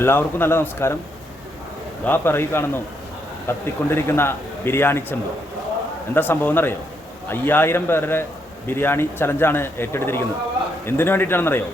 എല്ലാവർക്കും നല്ല നമസ്കാരം. ആ പിറകി കാണുന്നു കത്തിക്കൊണ്ടിരിക്കുന്ന ബിരിയാണി ചെമ്പ്. എന്താ സംഭവം എന്നറിയോ? അയ്യായിരം പേരുടെ ബിരിയാണി ചലഞ്ചാണ് ഏറ്റെടുത്തിരിക്കുന്നത്. എന്തിനു വേണ്ടിയിട്ടാണെന്നറിയോ?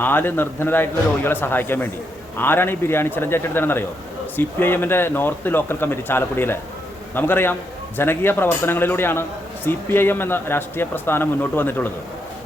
നാല് നിർധനരായിട്ടുള്ള രോഗികളെ സഹായിക്കാൻ വേണ്ടി. ആരാണ് ഈ ബിരിയാണി ചലഞ്ച് ഏറ്റെടുത്തതെന്നറിയോ? സി പി ഐ എമ്മിന്റെ നോർത്ത് ലോക്കൽ കമ്മിറ്റി ചാലക്കുടിയിലെ. നമുക്കറിയാം ജനകീയ പ്രവർത്തനങ്ങളിലൂടെയാണ് സി പി ഐ എം എന്ന രാഷ്ട്രീയ പ്രസ്ഥാനം മുന്നോട്ട് വന്നിട്ടുള്ളത്.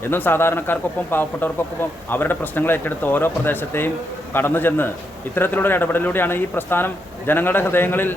എന്നും സാധാരണക്കാർക്കൊപ്പം പാവപ്പെട്ടവർക്കൊപ്പം അവരുടെ പ്രശ്നങ്ങൾ ഏറ്റെടുത്ത് ഓരോ പ്രദേശത്തെയും കടന്നു ചെന്ന് ഇത്തരത്തിലുള്ള ഇടപെടലിലൂടെയാണ് ഈ പ്രസ്ഥാനം ജനങ്ങളുടെ ഹൃദയങ്ങളിൽ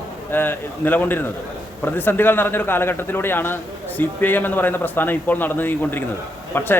നിലകൊണ്ടിരുന്നത്. പ്രതിസന്ധികൾ നിറഞ്ഞൊരു കാലഘട്ടത്തിലൂടെയാണ് സി പി ഐ എം എന്ന് പറയുന്ന പ്രസ്ഥാനം ഇപ്പോൾ നടന്നു നീങ്ങിക്കൊണ്ടിരിക്കുന്നത് പക്ഷേ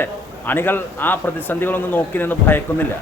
അണികൾ ആ പ്രതിസന്ധികളൊന്നും നോക്കി നിന്ന് ഭയക്കുന്നില്ല.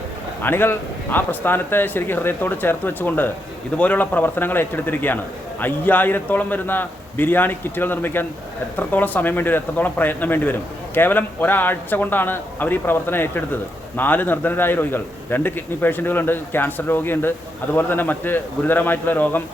അണികൾ ആ പ്രസ്ഥാനത്തെ ശരിക്കും ഹൃദയത്തോട് ചേർത്ത് വെച്ചുകൊണ്ട് ഇതുപോലെയുള്ള പ്രവർത്തനങ്ങൾ ഏറ്റെടുത്തിരിക്കുകയാണ്. അയ്യായിരത്തോളം വരുന്ന ബിരിയാണി കിറ്റുകൾ നിർമ്മിക്കാൻ എത്രത്തോളം സമയം വേണ്ടി വരും എത്രത്തോളം പ്രയത്നം വേണ്ടി വരും കേവലം ഒരാഴ്ച കൊണ്ടാണ് അവർ ഈ പ്രവർത്തനം ഏറ്റെടുത്തത്. നാല് നിർധനരായ രോഗികൾ രണ്ട് കിഡ്നി പേഷ്യന്റുകളുണ്ട് ക്യാൻസർ രോഗിയുണ്ട് അതുപോലെ തന്നെ മറ്റ് ഗുരുതരമായിട്ടുള്ള രോഗം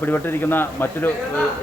പിടിപെട്ടിരിക്കുന്ന മറ്റൊരു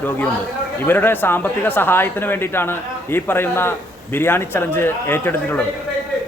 രോഗിയുണ്ട്. ഇവരുടെ സാമ്പത്തിക സഹായത്തിന് വേണ്ടിയിട്ടാണ് ഈ പറയുന്ന ബിരിയാണി ചലഞ്ച് ഏറ്റെടുത്തിട്ടുള്ളത്.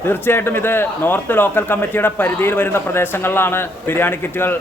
തീർച്ചയായിട്ടും ഇത് നോർത്ത് ലോക്കൽ കമ്മിറ്റിയുടെ പരിധിയിൽ വരുന്ന പ്രദേശങ്ങളിലാണ് ബിരിയാണി കിറ്റുകൾ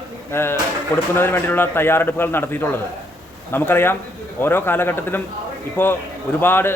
കൊടുക്കുന്നതിന് വേണ്ടിയുള്ള തയ്യാറെടുപ്പുകൾ നടത്തിയിട്ടുള്ളത്. നമുക്കറിയാം ഓരോ കാലഘട്ടത്തിലും ഇപ്പോൾ ഒരുപാട്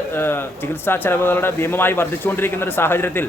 ചികിത്സാ ചെലവുകളുടെ ഭീമമായി വർദ്ധിച്ചുകൊണ്ടിരിക്കുന്ന ഒരു സാഹചര്യത്തിൽ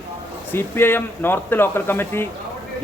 C P I M north local committee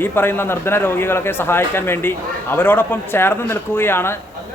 ഈ പറയുന്ന നിർധന രോഗികളൊക്കെ സഹായിക്കാൻ വേണ്ടി അവരോടൊപ്പം ചേർന്ന് നിൽക്കുകയാണ്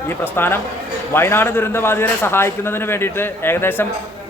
ഈ പ്രസ്ഥാനം. വയനാട് ദുരന്തബാധിതരെ സഹായിക്കുന്നതിന് വേണ്ടിയിട്ട് ഏകദേശം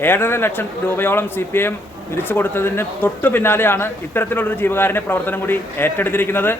ഏഴര ലക്ഷം രൂപയോളം സി പി എം തിരിച്ചു കൊടുത്തതിന് തൊട്ടു പിന്നാലെയാണ് ഇത്തരത്തിലുള്ളൊരു ജീവകാരുണ്യ പ്രവർത്തനം കൂടി ഏറ്റെടുത്തിരിക്കുന്നത്.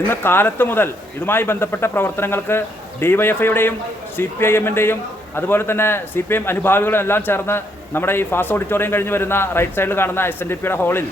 ഇന്ന് കാലത്ത് മുതൽ ഇതുമായി ബന്ധപ്പെട്ട പ്രവർത്തനങ്ങൾക്ക് ഡിവൈഎഫ്ഐയുടെയും സി പി ഐ എമ്മിന്റെയും അതുപോലെ തന്നെ സി പി എം അനുഭാവികളും എല്ലാം ചേർന്ന് നമ്മുടെ ഈ ഫാസ്റ്റ് ഓഡിറ്റോറിയം കഴിഞ്ഞ് വരുന്ന റൈറ്റ് സൈഡിൽ കാണുന്ന എസ് എൻ ഡി പിയുടെ ഹാളിൽ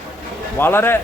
വളരെ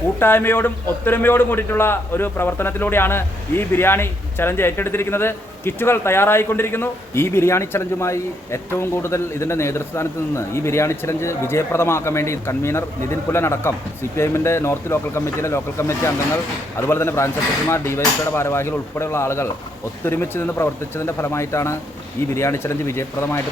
കൂട്ടായ്മയോടും ഒത്തൊരുമയോടും കൂടിയിട്ടുള്ള ഒരു പ്രവർത്തനത്തിലൂടെയാണ് ഈ ബിരിയാണി ചലഞ്ച് ഏറ്റെടുത്തിരിക്കുന്നത്. കിറ്റുകൾ തയ്യാറായിക്കൊണ്ടിരിക്കുന്നു. ഈ ബിരിയാണി ചലഞ്ചുമായി ഏറ്റവും കൂടുതൽ ഇതിന്റെ നേതൃസ്ഥാനത്ത് നിന്ന് ഈ ബിരിയാണി ചലഞ്ച് വിജയപ്രദമാക്കാൻ വേണ്ടി കൺവീനർ നിതിൻ പുലൻ അടക്കം സി പി എമ്മിന്റെ നോർത്ത് ലോക്കൽ കമ്മിറ്റിയിലെ ലോക്കൽ കമ്മിറ്റി അംഗങ്ങൾ അതുപോലെ തന്നെ ബ്രാഞ്ച് സെക്രട്ടറിമാർ ഡിവൈഎഫ്ഐയുടെ ഭാരവാഹികൾ ഉൾപ്പെടെയുള്ള ആളുകൾ ഒത്തൊരുമിച്ച് നിന്ന് പ്രവർത്തിച്ചതിന്റെ ഫലമായിട്ടാണ് ഈ ബിരിയാണി ചലഞ്ച് വിജയപ്രദമായിട്ട്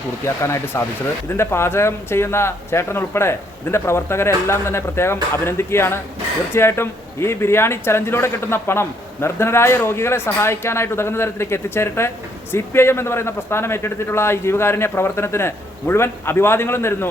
പൂർത്തിയാക്കാനായിട്ട് സാധിച്ചത്. ഇതിന്റെ പാചകം ചെയ്യുന്ന ചേട്ടൻ ഉൾപ്പെടെ ഇതിന്റെ പ്രവർത്തകരെ എല്ലാം തന്നെ പ്രത്യേകം അഭിനന്ദിക്കുകയാണ്. തീർച്ചയായിട്ടും ഈ ബിരിയാണി ചലഞ്ചിലൂടെ കിട്ടുന്ന പണം നിർധനരായ രോഗികളെ സഹായിക്കാനായിട്ട് ഉതകുന്ന തരത്തിലേക്ക് എത്തിച്ചേരട്ടെ. സി പി ഐ എം എന്ന് പറയുന്ന പ്രസ്ഥാനം ഏറ്റെടുത്തിട്ടുള്ള ഈ ജീവകാരുണ്യ പ്രവർത്തനത്തിന് മുഴുവൻ അഭിവാദ്യങ്ങളും തരുന്നു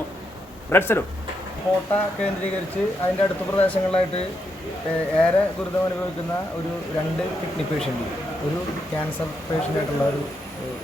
റെഡ് കോട്ട കേന്ദ്രീകരിച്ച് അതിന്റെ അടുത്ത പ്രദേശങ്ങളിലായിട്ട് ഏറെ ദുരിതം അനുഭവിക്കുന്ന ഒരു രണ്ട് കിഡ്നി പേഷ്യന്റ് ഒരു ക്യാൻസർ പേഷ്യന്റായിട്ടുള്ള ഒരു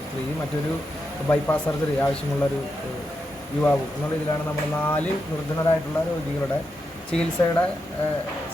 സ്ത്രീ മറ്റൊരു ബൈപ്പാസ് സർജറി ആവശ്യമുള്ള ഒരു യുവാവ് എന്നുള്ള ഇതിലാണ് നമ്മൾ നാല് നിർധനരായിട്ടുള്ള രോഗികളുടെ ചികിത്സയുടെ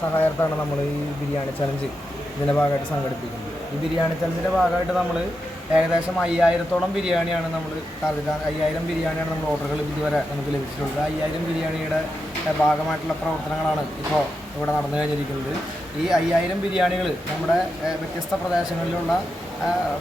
സഹായത്താണ് നമ്മൾ ഈ ബിരിയാണി ചലഞ്ച് ഇതിന്റെ ഭാഗമായിട്ട് സംഘടിപ്പിക്കുന്നത്? ഈ ബിരിയാണി ചലഞ്ചിന്റെ ഭാഗമായിട്ട് നമ്മൾ ഏകദേശം അയ്യായിരത്തോളം ബിരിയാണിയാണ് നമ്മൾ ടാർഗറ്റ് അയ്യായിരം ബിരിയാണിയാണ് നമ്മൾ ഓർഡറുകൾ ഇതുവരെ നമുക്ക് ലഭിച്ചിട്ടുള്ളത്. അയ്യായിരം ബിരിയാണിയുടെ ഭാഗമായിട്ടുള്ള പ്രവർത്തനങ്ങളാണ് ഇപ്പോൾ ഇവിടെ നടന്നു കഴിഞ്ഞിരിക്കുന്നത്. ഈ അയ്യായിരം ബിരിയാണികൾ നമ്മുടെ വ്യത്യസ്ത പ്രദേശങ്ങളിലുള്ള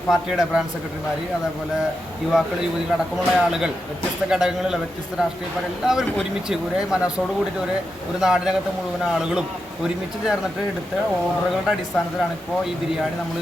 പാർട്ടിയുടെ ബ്രാഞ്ച് സെക്രട്ടറിമാർ അതേപോലെ യുവാക്കൾ യുവതികൾ അടക്കമുള്ള ആളുകൾ വ്യത്യസ്ത ഘടകങ്ങളിലെ വ്യത്യസ്ത രാഷ്ട്രീയക്കാർ എല്ലാവരും ഒരുമിച്ച് ഒരേ മനസ്സോട് കൂടിയിട്ട് ഒരേ ഒരു നാടിനകത്ത് മുഴുവൻ ആളുകളും ഒരുമിച്ച് ചേർന്നിട്ട് എടുത്ത ഓർഡറുകളുടെ അടിസ്ഥാനത്തിലാണ് ഇപ്പോൾ ഈ ബിരിയാണി നമ്മൾ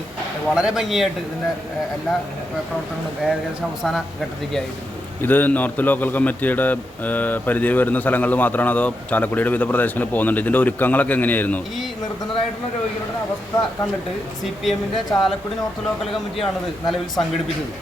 വളരെ ഭംഗിയായിട്ട് ഇതിന്റെ എല്ലാ പ്രവർത്തനങ്ങളും ഏകദേശം അവസാന ഘട്ടത്തിലേക്ക് ആയിട്ടുണ്ട്. ഇത് നോർത്ത് ലോക്കൽ കമ്മിറ്റിയുടെ പരിധിയിൽ വരുന്ന സ്ഥലങ്ങളിൽ മാത്രമാണ് അതോ ചാലക്കുടിയുടെ വിവിധ പ്രദേശങ്ങളിൽ പോകുന്നുണ്ട്? ഇതിന്റെ ഒരുക്കങ്ങളൊക്കെ എങ്ങനെയായിരുന്നു? ഈ നിർദ്ധനരായിട്ടുള്ള രോഗികളുടെ അവസ്ഥ കണ്ടിട്ട് സി പി എമ്മിന്റെ ചാലക്കുടി നോർത്ത് ലോക്കൽ കമ്മിറ്റിയാണ് നിലവിൽ സംഘടിപ്പിച്ചത്.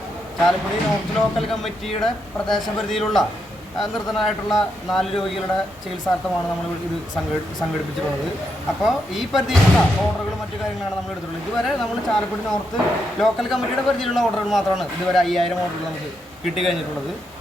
ചാലക്കുടി നോർത്ത് ലോക്കൽ കമ്മിറ്റിയുടെ പ്രദേശപരിധിയിലുള്ള ആ, നിർധനരായിട്ടുള്ള നാല് രോഗികളുടെ ചികിത്സാർത്ഥമാണ് നമ്മൾ ഇത് സംഘ- സംഘടിപ്പിച്ചിട്ടുള്ളത്. അപ്പോൾ ഈ പരിധിയിലുള്ള ഓർഡറുകളും മറ്റു കാര്യങ്ങളാണ് നമ്മൾ എടുത്തിട്ടുള്ളത്. ഇതുവരെ നമ്മൾ ചാലക്കുടി നോർത്ത് ലോക്കൽ കമ്മിറ്റിയുടെ പരിധിയിലുള്ള ഓർഡറുകൾ മാത്രമാണ് ഇതുവരെ അയ്യായിരം ഓർഡറുകൾ നമുക്ക് കിട്ടി കഴിഞ്ഞിട്ടുള്ളത്.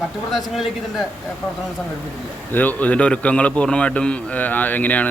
മറ്റു പ്രദേശങ്ങളിലേക്ക് ഇതിന്റെ പ്രവർത്തനങ്ങൾ സംഘടിപ്പിച്ചിട്ടില്ല. ഇത് ഇതിന്റെ ഒരുക്കങ്ങൾ പൂർണമായിട്ടും എങ്ങനെയാണ്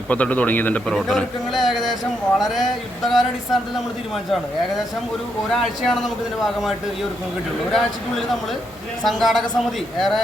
എപ്പോൾ തൊട്ട് തുടങ്ങി ഇതിന്റെ പ്രവർത്തനം? ഒരുക്കങ്ങൾ ഏകദേശം വളരെ യുദ്ധകാലാടിസ്ഥാനത്തിൽ നമ്മൾ തീരുമാനിച്ചതാണ്. ഏകദേശം ഒരു ഒരാഴ്ചയാണ് നമുക്ക് ഇതിന്റെ ഭാഗമായിട്ട് ഈ ഒരുക്കം കിട്ടിയുള്ളൂ ഒരാഴ്ചക്കുള്ളിൽ നമ്മൾ സംഘാടക സമിതി ഏറെ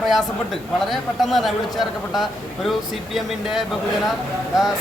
പ്രയാസപ്പെട്ട് വളരെ പെട്ടെന്ന് തന്നെ വിളിച്ചേർക്കപ്പെട്ട ഒരു സി പി എമ്മിന്റെ ബഹുജന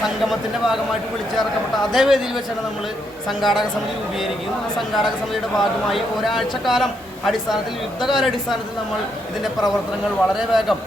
സംഗമത്തിന്റെ ഭാഗമായിട്ട് വിളിച്ചേർക്കപ്പെട്ട അതേ വേദിയിൽ വെച്ചാണ് നമ്മൾ സംഘാടക സമിതി രൂപീകരിക്കുകയും ആ സംഘാടക സമിതിയുടെ ഭാഗമായി ഒരാഴ്ചക്കാലം അടിസ്ഥാനത്തിൽ യുദ്ധകാല അടിസ്ഥാനത്തിൽ നമ്മൾ ഇതിന്റെ പ്രവർത്തനങ്ങൾ വളരെ വേഗം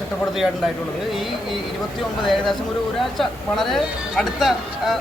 തിട്ടപ്പെടുത്തുകയായിട്ടുണ്ടായിട്ടുള്ളത് ഈ ഇരുപത്തി ഒമ്പത് ഏകദേശം ഒരു ഒരാഴ്ച വളരെ അടുത്ത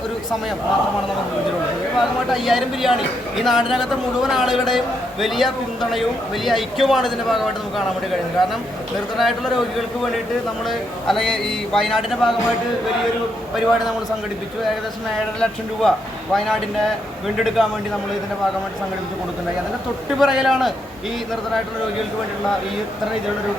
ഒരു സമയം മാത്രമാണ് നമ്മൾ കിട്ടിയിട്ടുള്ളത് ഒരു ഭാഗമായിട്ട് അയ്യായിരം ബിരിയാണി. ഈ നാടിനകത്തെ മുഴുവൻ ആളുകളുടെയും വലിയ പിന്തുണയും വലിയ ഐക്യവുമാണ് ഇതിന്റെ ഭാഗമായിട്ട് നമുക്ക് കാണാൻ വേണ്ടി കഴിയുന്നത്. കാരണം നിർത്തനായിട്ടുള്ള രോഗികൾക്ക് വേണ്ടിയിട്ട് നമ്മൾ അല്ലെങ്കിൽ ഈ വയനാടിന്റെ ഭാഗമായിട്ട് വലിയൊരു പരിപാടി നമ്മൾ സംഘടിപ്പിച്ചു. ഏകദേശം ഏഴര ലക്ഷം രൂപ വയനാടിന്റെ വീണ്ടെടുക്കാൻ വേണ്ടി നമ്മൾ ഇതിന്റെ ഭാഗമായിട്ട് സംഘടിപ്പിച്ച് കൊടുക്കുന്നുണ്ടായി അതിന്റെ തൊട്ട് പിറകിലാണ് ഈ നിർത്തനായിട്ടുള്ള രോഗികൾക്ക് വേണ്ടിയിട്ടുള്ള ഈ ഇത്ര രീതിയിലുള്ളൊരു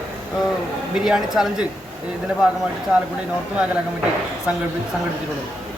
ബിരിയാണി ചലഞ്ച് ഇതിന്റെ ഭാഗമായിട്ട് ചാലക്കുടി നോർത്ത് മേഖല കമ്മിറ്റി സംഘടിപ്പി സംഘടിപ്പിച്ചിട്ടുള്ളത്